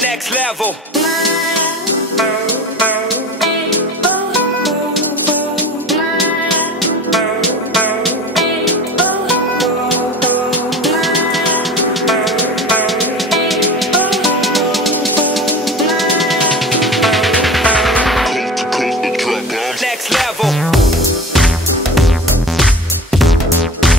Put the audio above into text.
Next level.